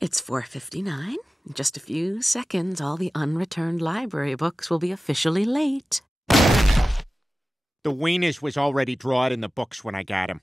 It's 4:59. In just a few seconds, all the unreturned library books will be officially late. The wieners was already drawed in the books when I got him.